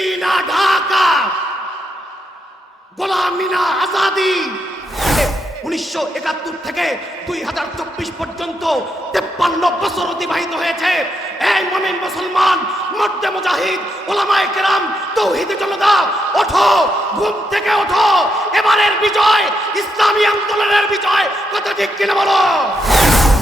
দিল্লি না ঢাকা। গোলামি না আজাদি। উনিশশো একাত্তর থেকে দুই হাজার চব্বিশ পর্যন্ত তেপ্পান্ন বছর অতিবাহিত হয়েছে। এই মমিন মুসলমান মুজাহিদ, ওলামায়ে কেরাম, তৌহিদ জনতা, ওঠো, ঘুম থেকে ওঠো। এবারের বিজয়, ইসলামী আন্দোলনের বিজয়, কত ঠিক কিনা বলো?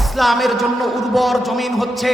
ইসলামের জন্য উর্বর জমিন হচ্ছে,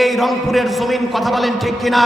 এই রংপুরের জমিন, কথা বলেন ঠিক কিনা?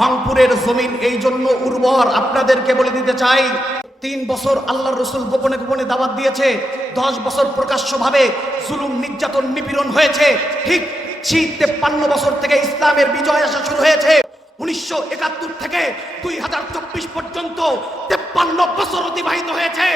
রংপুরের জমিন এই জন্য উর্বর। আপনাদেরকে বলে দিতে চাই, তিন বছর আল্লাহর রসুল গোপনে গোপনে দাওয়াত দিয়েছে, দশ বছর প্রকাশ্যভাবে জুলুম, নির্যাতন, নিপীড়ন হয়েছে। ঠিক শীত তেপ্পান্ন বছর থেকে ইসলামের বিজয় আসা শুরু হয়েছে। উনিশশো একাত্তর থেকে দুই হাজার চব্বিশ পর্যন্ত তেপ্পান্ন বছর অতিবাহিত হয়েছে।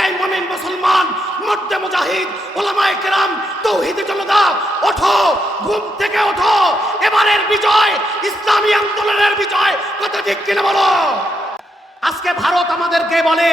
এই মমিন মুসলমান, মর্দে মুজাহিদ, ওলামায়ে কেরাম, তৌহিদ জনতা, ওঠো, ঘুম থেকে বিজয়, ইসলামী আন্দোলনের বিজয়। ঠিক কিনা বলো? আজকে ভারত আমাদেরকে বলে,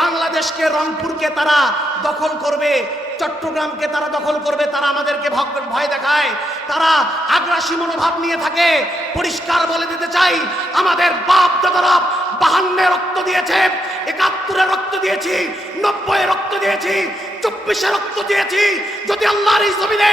বাংলাদেশকে রংপুরকে তারা দখল করবে, চট্টগ্রামকে তারা দখল করবে, তারা আমাদেরকে ভয় দেখায়। তারা আগ্রাসী মনোভাব নিয়ে থাকে। পরিষ্কার বলে দিতে চাই, আমাদের বাপ দাদারা বাহান্নে রক্ত দিয়েছে, একাত্তরে রক্ত দিয়েছি নব্বই রক্ত দিয়েছি, চব্বিশে রক্ত দিয়েছি। যদি আল্লাহর জমিনে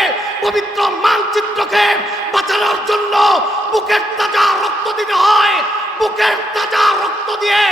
বুকের তাজা রক্ত দিতে হয়। বুকের তাজা রক্ত দিয়ে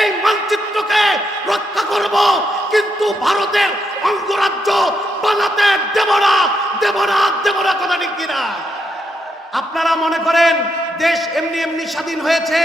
এই মানচিত্রকে রক্ষা করব। কিন্তু ভারতের অঙ্গরাজ্য বানাতে দেব না দেব না দেব না কথা আপনারা মনে করেন, দেশ এমনি এমনি স্বাধীন হয়েছে,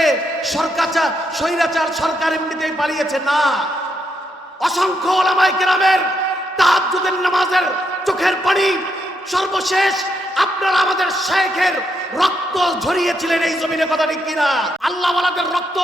সরকার স্বৈরাচার সরকার এমনিতেই পালিয়েছে? না। অসংখ্য ওলামাই গ্রামের তাহাজ্জুদের নামাজের চোখের পানি সর্বশেষ আপনারা আমাদের শেখের রক্ত ঝরিয়েছিলেন এই জমিনে, কথা ঠিক কিনা? আল্লাহ রক্ত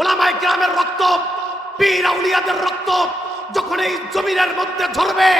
ওলামাই গ্রামের রক্ত, পীর আউলিয়াদের রক্ত যখন এই জমিনের মধ্যে ঝরবে,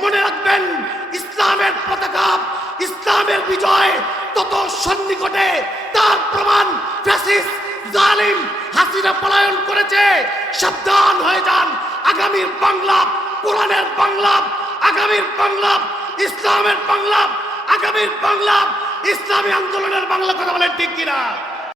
মনে রাখবেন, ইসলামের পতাকা, ইসলামের বিজয় তত সন্নিকটে তার প্রমাণ জালিম হাসিনা পলায়ন করেছে। সাবধান হয়ে যান, আগামীর বাংলা, কোরআনের বাংলা, আগামীর বাংলা, ইসলামের বাংলা, আগামীর বাংলা ইসলামী আন্দোলনের বাংলা কথা বলেন ঠিক কিনা?